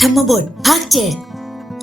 ธรรมบทภาคเจ็ด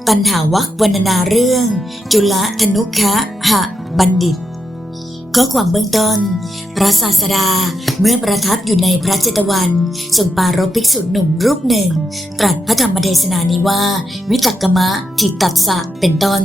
ปัญหาวักวรรณนาเรื่อง จุลธนุคะหะบัณฑิต ข้อความเบื้องต้น พระศาสดาเมื่อประทับอยู่ในพระเจตวันทรงปรารภภิกษุหนุ่มรูปหนึ่ง ตรัสพระธรรมเทศนานี้ว่า วิตกกมะทิตัสสะเป็นต้น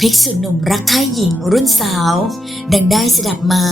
ภิกษุหนุ่มรักใคร่หญิงรุ่นสาว ดังได้สดับมา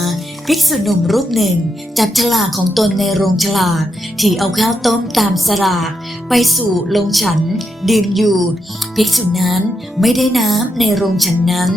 ภิกษุหนุ่มรูปหนึ่ง จับฉลากของตนในโรงฉลากถือเอาข้าวต้มตามสลาก ไปสู่โรงฉัน ดื่มอยู่ ภิกษุนั้นไม่ได้น้ำในโรงฉันนั้น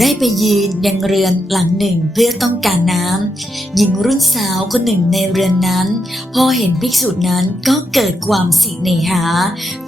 ได้ไปยืนยังเรือนหลังหนึ่งเพื่อต้องการน้ำหญิงรุ่นสาวคนหนึ่งในเรือนนั้น พอเห็นภิกษุนั้นก็เกิดความสิเนหา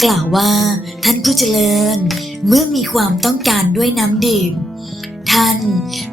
กล่าวว่าท่านผู้เจริญ เมื่อมีความต้องการด้วยน้ำดื่ม ท่าน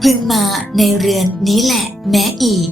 พึงมาในเรือนนี้แหละแม้อีก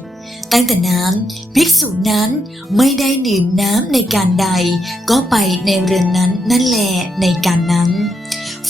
ตั้งแต่นั้นภิกษุนั้นไม่ได้ดื่มน้ำในการใด ก็ไปในเรือนนั้นนั่นแหละในการนั้น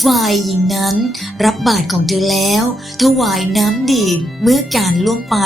ฝ่ายหญิงนั้นรับบาตรของเธอแล้ว ถวายน้ำดื่มเมื่อการล่วงไป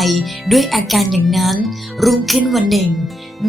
ด้วยอาการอย่างนั้น รุ่งขึ้นวันหนึ่ง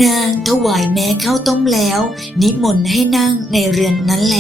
นางถวายแม้ข้าวต้มแล้ว นิมนต์ให้นั่งในเรือนนั้นแล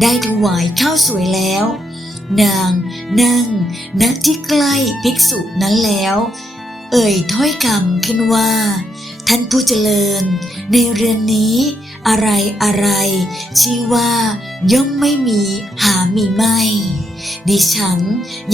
ได้ถวายข้าวสวยแล้ว นางนั่งณที่ใกล้ภิกษุนั้นแล้ว เอ่ยถ้อยคำขึ้นว่า ท่านผู้เจริญ ในเรือนนี้ อะไรอะไรชื่อว่า ย่อมไม่มีหามีไม่ดิฉัน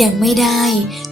ยังไม่ได้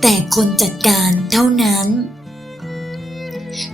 แต่คนจัดการเท่านั้น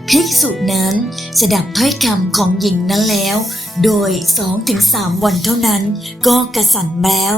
ภิกษุนั้นสดับถ้อยคำของหญิงนั้นแล้ว โดยสองถึงสามวันเท่านั้นก็กระสันแล้ว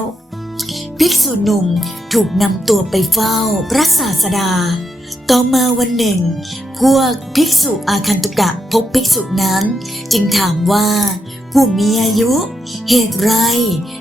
ภิกษุหนุ่มถูกนำตัวไปเฝ้าพระศาสดา ต่อมาวันหนึ่ง พวกภิกษุอาคันตุกะพบภิกษุนั้น จึงถามว่า ผู้มีอายุ เหตุไร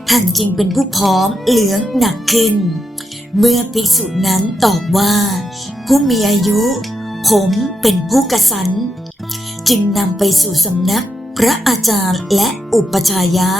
ท่านจึงเป็นผู้ผอมเหลืองหนักขึ้น เมื่อภิกษุนั้นตอบว่า ผู้มีอายุ ผมเป็นผู้กระสัน จึงนำไปสู่สำนักพระอาจารย์และอุปชายะ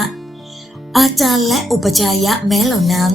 อาจารย์และอุปชายะแม้เหล่านั้น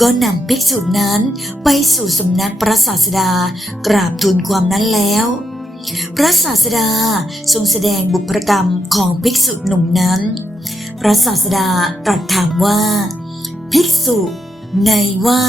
ก็นำภิกษุนั้นไปสู่สำนักพระศาสดากราบทูลความนั้นแล้ว พระศาสดาทรงแสดงบุพกรรมของภิกษุหนุ่มนั้น พระศาสดาตรัสถามว่า ภิกษุในว่า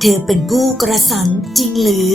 เธอเป็นผู้กระสันจริงหรือ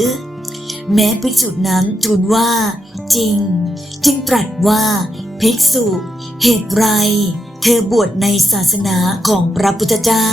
แม้ภิกษุนั้นทูลว่า จริง จึงตรัสว่าภิกษุเหตุไร เธอบวชในศาสนาของพระพุทธเจ้า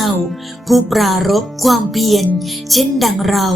ผู้ปรารบความเพียร เช่นดังเรา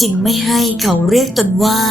จึงไม่ให้เขาเรียกตนว่า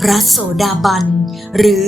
พระโสดาบัน หรือ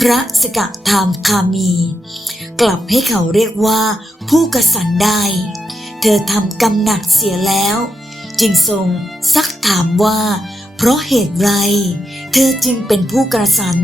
พระสกทามคามี กลับให้เขาเรียกว่าผู้กสันได้ เธอทำกรรมหนักเสียแล้ว จึงทรงซักถามว่า เพราะเหตุไร เธอจึงเป็นผู้กระสัน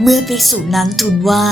เมื่อภิกษุนั้นทูลว่า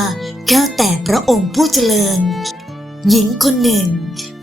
ข้าแต่พระองค์ผู้เจริญ หญิงคนหนึ่ง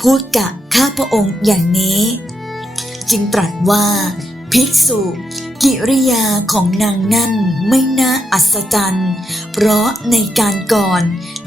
พูดกับข้าพระองค์อย่างนี้ จึงตรัสว่าภิกษุ กิริยาของนางนั่นไม่น่าอัศจรรย์ เพราะในการก่อน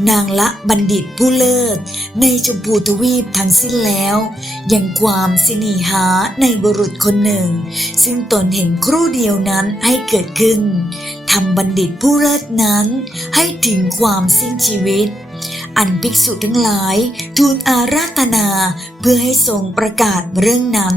นางละบัณฑิตผู้เลิศ ในชมพูทวีปทั้งสิ้นแล้ว ยังความสินีหาในบุรุษคนหนึ่ง ซึ่งตนเห็นครู่เดียวนั้นให้เกิดขึ้นทำบัณฑิตผู้เลิศนั้นให้ถึงความสิ้นชีวิตอันภิกษุทั้งหลายทูลอาราธนาเพื่อให้ทรงประกาศเรื่องนั้น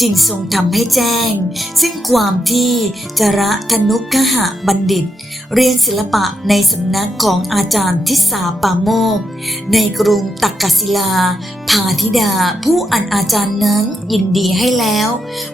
จึงทรงทำให้แจ้ง ซึ่งความที่จระธนุกหะบัณฑิต เรียนศิลปะในสำนักของอาจารย์ทิสาปาโมก ในกรุงตักกศิลา พาธิดาผู้อันอาจารย์นั้นยินดีให้แล้ว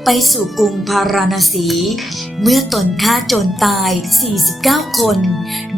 ไปสู่กรุงพาราณสี เมื่อตนฆ่าโจรตาย 49 คน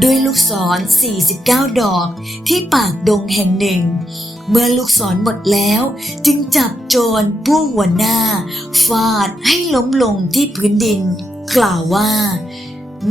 ด้วยลูกศร 49 ดอก ที่ปากดงแห่งหนึ่ง เมื่อลูกศรหมดแล้ว จึงจับโจรผู้หัวหน้า ฟาดให้ล้มลงที่พื้นดิน กล่าวว่า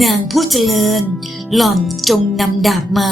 นางผู้เจริญ หล่อนจงนำดาบมา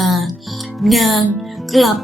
นางกลับ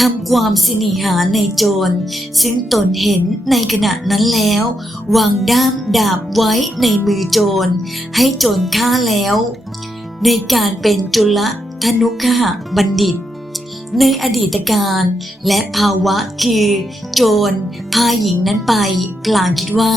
ทำความสินิหาในโจร ซึ่งตนเห็นในขณะนั้นแล้ว วางด้ามดาบไว้ในมือโจร ให้โจรฆ่าแล้ว ในการเป็นจุลธนุขหบัณฑิต ในอดีตการและภาวะคือ โจรพาหญิงนั้นไปพลางคิดว่า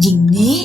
หญิงนี้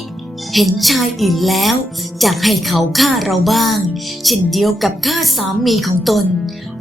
เห็นชายอื่นแล้วจากให้เขาฆ่าเราบ้าง เช่นเดียวกับฆ่าสามีของตน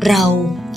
เรา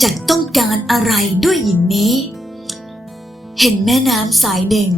จะต้องการอะไรด้วยหญิงนี้ เห็นแม่น้ำสายหนึ่ง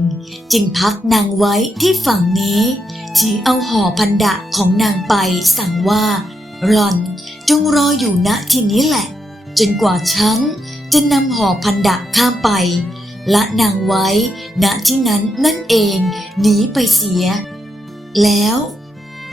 จึงพักนางไว้ที่ฝั่งนี้ชี้เอาห่อพันดะของนางไปสั่งว่าหลอนจงรออยู่ณที่นี้แหละ จนกว่าฉันจะนำห่อพันดะข้ามไป ละนางไว้ ณที่นั้นนั่นเองหนีไปเสีย แล้ว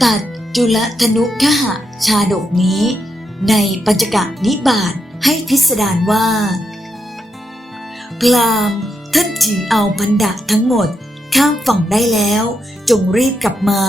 ตัดจุลธนุขหะชาดกนี้ ในปัญจกะนิบาตให้พิสดารว่า พรามท่านถือเอาพันดะทั้งหมด ข้ามฝั่งได้แล้ว จงรีบกลับมา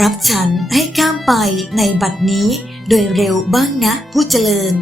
รับฉันให้ข้ามไปในบัดนี้โดยเร็วบ้างนะผู้เจริญ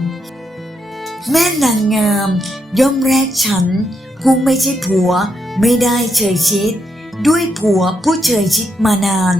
แม่นางงาม ย่อมแรกฉันผู้ไม่ใช่ผัวไม่ได้เฉยชิด ด้วยผัวผู้เฉยชิดมานาน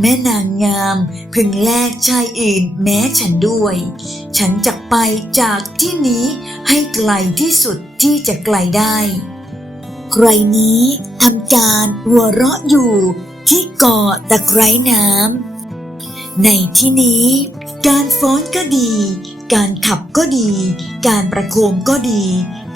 แม่นางงามพึงแลกชายอื่นแม้ฉันด้วย ฉันจะไปจากที่นี้ให้ไกลที่สุดที่จะไกลได้ ใครนี้ทำการหัวเราะอยู่ที่เกาะตะไคร้น้ำในที่นี้การฟ้อนก็ดี การขับก็ดี การประโคมก็ดี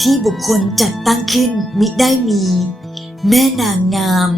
ที่บุคคลจัดตั้งขึ้นมิได้มี แม่นางงาม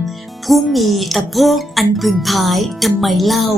ผู้มีตะโพกอันพึงพายทำไมเล่า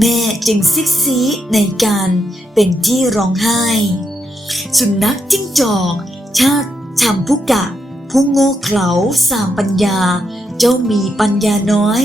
แม่จึงซิกซีในการเป็นที่ร้องไห้ สุนัขจิ้งจอก ชาติชำพุกะ ผู้โง่เขลาสามปัญญา เจ้ามีปัญญาน้อย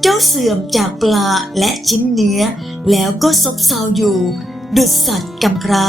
เจ้าเสื่อมจากปลาและชิ้นเนื้อ แล้วก็ซบเซาอยู่ ดุดสัตว์กำพร้า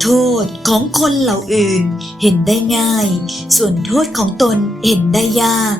โทษของคนเหล่าอื่นเห็นได้ง่าย ส่วนโทษของตนเห็นได้ยาก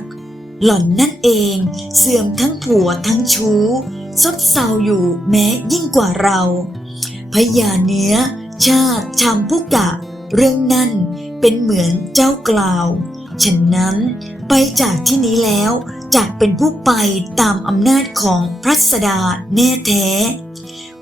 หล่อนนั่นเองเสื่อมทั้งผัวทั้งชู้ ซบเซาอยู่แม้ยิ่งกว่าเรา พญาเนื้อ ชาติชามพุกะ เรื่องนั่นเป็นเหมือนเจ้ากล่าวฉะนั้นไปจากที่นี้แล้วจากเป็นผู้ไปตามอำนาจของพระสดาแน่แท้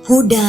ผู้ใด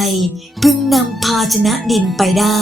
พึงนำภาชนะดินไปได้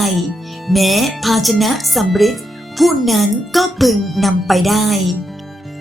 แม้ภาชนะสำริดผู้นั้นก็พึงนำไปได้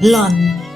หล่อน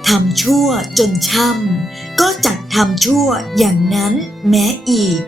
ทำชั่วจนช่ำก็จักทำชั่วอย่างนั้นแม้อีก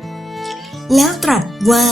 แล้วตรัสว่า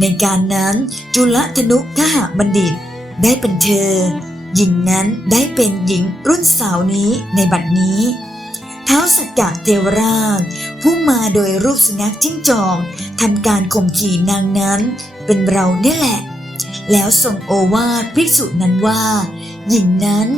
ในการนั้นจุลธนุขหบัณฑิตได้เป็นเธอ หญิงนั้นได้เป็นหญิงรุ่นสาวนี้ในบัดนี้ ท้าวสักกะเทวราชผู้มาโดยรูปสุนัขจิ้งจอกทำการข่มขี่นางนั้น เป็นเราเนี่ยแหละ แล้วส่งโอวาทภิกษุนั้นว่า หญิงนั้น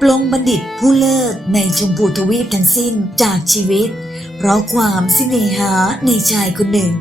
ปลงบัณฑิตผู้เลิกในชมพูทวีปทั้งสิ้นจากชีวิต เพราะความสิเนหาในชายคนหนึ่ง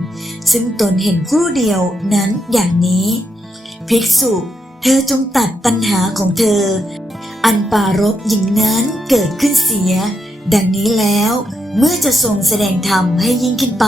ซึ่งตนเห็นครู่เดียวนั้นอย่างนี้ ภิกษุเธอจงตัดตัณหาของเธอ อันปารบหญิงนั้นเกิดขึ้นเสีย ดังนี้แล้วเมื่อจะทรงแสดงธรรมให้ยิ่งขึ้นไป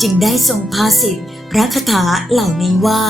จึงได้ทรงภาสิทธิพระคาถาเหล่านี้ว่า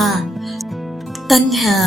ตัณหา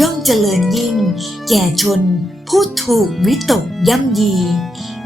ย่อมเจริญยิ่ง แก่ชนผู้ถูกวิตกย่ำยี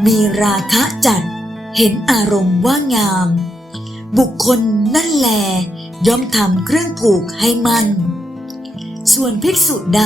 มีราคะจัดเห็นอารมณ์ว่างาม บุคคลนั่นแล ย่อมทำเครื่องผูกให้มันส่วนภิกษุใด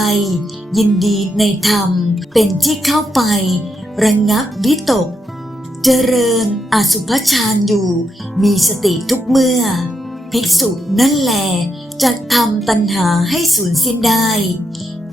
ยินดีในธรรมเป็นที่เข้าไป ระงงับวิตก เจริญอสุภฌานอยู่ มีสติทุกเมื่อ ภิกษุนั่นแลจะทำตัณหาให้สูญสิ้นได้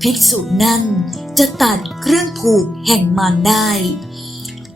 ภิกษุนั่นจะตัดเครื่องผูกแห่งมารได้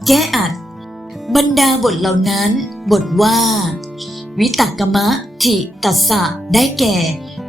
แก้อัด บรรดาบทเหล่านั้น บทว่า วิตกมะทิตัสสะได้แก่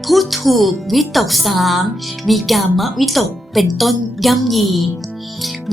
ผู้ถูกวิตกสามมีกามวิตก เป็นต้นย่ำยี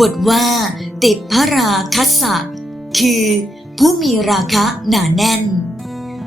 บทว่า ติดพระราคัสสะ คือผู้มีราคะหนาแน่น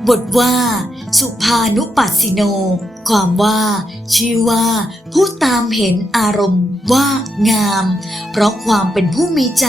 บทว่า สุภานุปัสสิโน ความว่า ชื่อว่า ผู้ตามเห็นอารมณ์ว่างาม เพราะความเป็นผู้มีใจ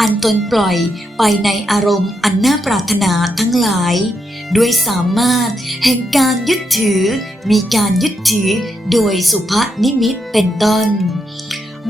อันตนปล่อยไปในอารมณ์อันน่าปรารถนาทั้งหลาย ด้วยสามารถแห่งการยึดถือ มีการยึดถือโดยสุภนิมิตเป็นต้น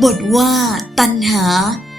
บทว่า ตัณหา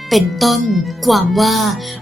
เป็นต้น ความว่า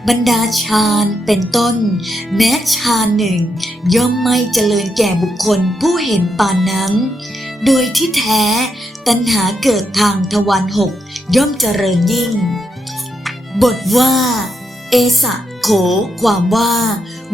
บรรดาฌานเป็นต้น แม้ฌานหนึ่ง ย่อมไม่เจริญแก่บุคคลผู้เห็นปานนั้น โดยที่แท้ตัณหาเกิดทางทวารหกย่อมเจริญยิ่ง บทว่า เอสะโขความว่า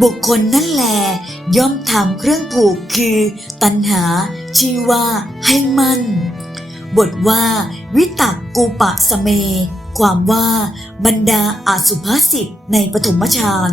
บุคคลนั่นแล ย่อมทำเครื่องผูกคือ ตัณหาชื่อว่าให้มั่น บทว่า วิตักกูปะสเม ความว่าบรรดาอาสุภาษิตในปฐมฌาน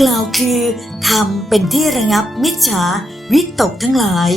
กล่าวคือทำเป็นที่ระงับมิจฉาวิตกทั้งหลาย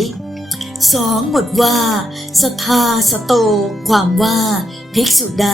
สองบทว่าสทาสโต ความว่า ภิกษุใด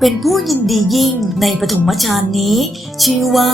เป็นผู้ยินดียิ่งในปฐมฌานนี้ ชื่อว่า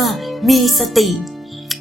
มีสติ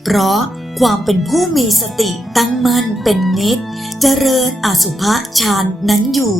เพราะความเป็นผู้มีสติตั้งมั่นเป็นนิจเจริญอสุภฌานนั้นอยู่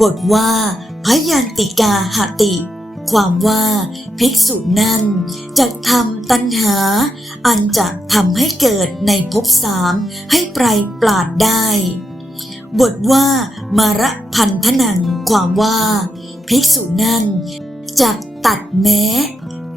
บทว่า พยันติกาหติ ความว่าภิกษุนั้นจะทำตัณหา อันจะทำให้เกิดในภพสามให้ไพรปราดได้ บทว่า มารพันธนัง ความว่า ภิกษุนั้นจะตัดแม้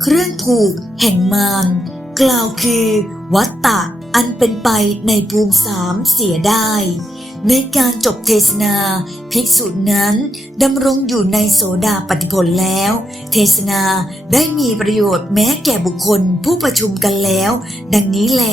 เครื่องผูกแห่งมารกล่าวคือ วัตตะอันเป็นไปในภูมิสามเสียได้ ในการจบเทศนา ภิกษุนั้นดำรงอยู่ในโสดาปฏิผลแล้ว เทศนาได้มีประโยชน์แม้แก่บุคคลผู้ประชุมกันแล้ว ดังนี้แล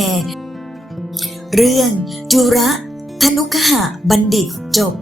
เรื่องจุระธนุขหะบัณฑิตจบ